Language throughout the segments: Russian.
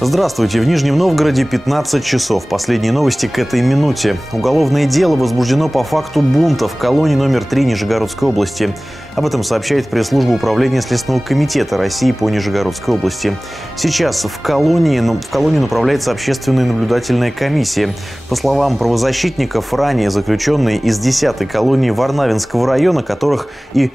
Здравствуйте. В Нижнем Новгороде 15 часов. Последние новости к этой минуте. Уголовное дело возбуждено по факту бунта в колонии номер 3 Нижегородской области. Об этом сообщает пресс-служба Управления Следственного комитета России по Нижегородской области. Сейчас в колонии, ну, в колонию направляется общественная наблюдательная комиссия. По словам правозащитников, ранее заключенные из 10-й колонии Варнавинского района, которых и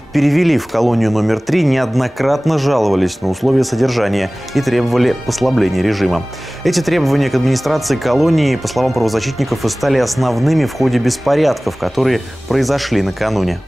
перевели в колонию номер 3, неоднократно жаловались на условия содержания и требовали послабления режима. Эти требования к администрации колонии, по словам правозащитников, и стали основными в ходе беспорядков, которые произошли накануне.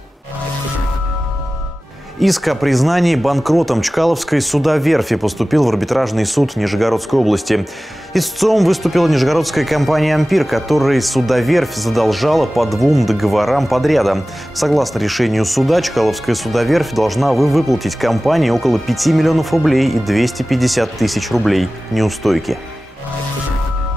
Иск о признании банкротом Чкаловской судоверфи поступил в арбитражный суд Нижегородской области. Истцом выступила нижегородская компания «Ампир», которой судоверфь задолжала по двум договорам подряда. Согласно решению суда, Чкаловская судоверфь должна выплатить компании около 5 миллионов рублей и 250 тысяч рублей неустойки.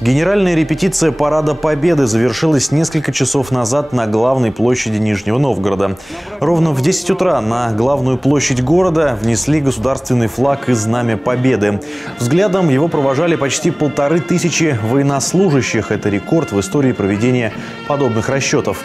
Генеральная репетиция Парада Победы завершилась несколько часов назад на главной площади Нижнего Новгорода. Ровно в 10 утра на главную площадь города внесли государственный флаг и знамя Победы. Взглядом его провожали почти полторы тысячи военнослужащих. Это рекорд в истории проведения подобных расчетов.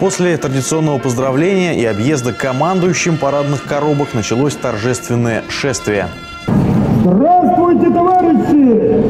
После традиционного поздравления и объезда командующим парадных коробок началось торжественное шествие. Здравствуйте, товарищи!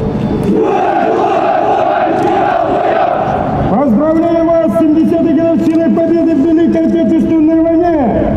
Поздравляю вас с 70-й годовщиной победы в Великой Отечественной войне!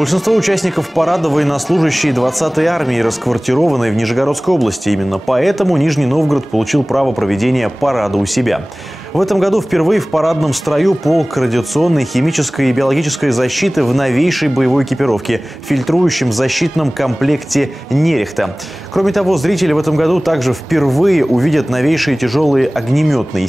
Большинство участников парада военнослужащие 20-й армии, расквартированные в Нижегородской области. Именно поэтому Нижний Новгород получил право проведения парада у себя. В этом году впервые в парадном строю полк радиационной, химической и биологической защиты в новейшей боевой экипировке, фильтрующем защитном комплекте «Нерехта». Кроме того, зрители в этом году также впервые увидят новейшие тяжелые огнеметные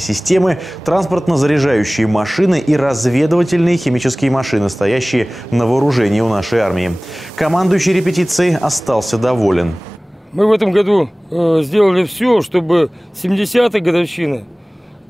системы, транспортно-заряжающие машины и разведывательные химические машины, стоящие на вооружении у нашей армии. Командующий репетиции остался доволен. Мы в этом году э, сделали все, чтобы 70-я годовщина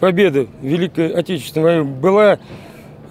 победы Великой Отечественной войны была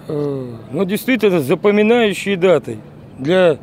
э, ну, действительно запоминающей датой для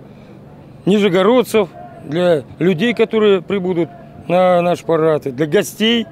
нижегородцев, для людей, которые прибудут на наш парад, для гостей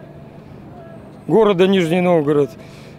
города Нижний Новгород.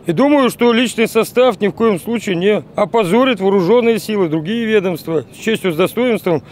И думаю, что личный состав ни в коем случае не опозорит вооруженные силы, другие ведомства с честью, с достоинством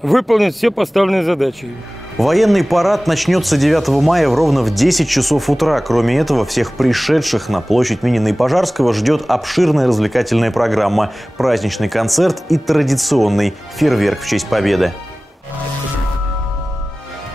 выполнить все поставленные задачи. Военный парад начнется 9 мая в ровно в 10 часов утра. Кроме этого, всех пришедших на площадь Минина и Пожарского ждет обширная развлекательная программа, праздничный концерт и традиционный фейерверк в честь победы.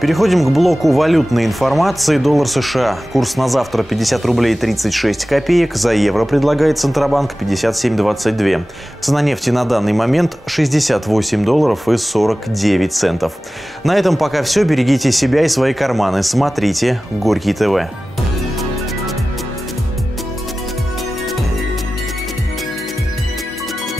Переходим к блоку валютной информации. Доллар США. Курс на завтра 50 рублей 36 копеек. За евро предлагает Центробанк 57,22. Цена нефти на данный момент 68 долларов и 49 центов. На этом пока все. Берегите себя и свои карманы. Смотрите Горький ТВ.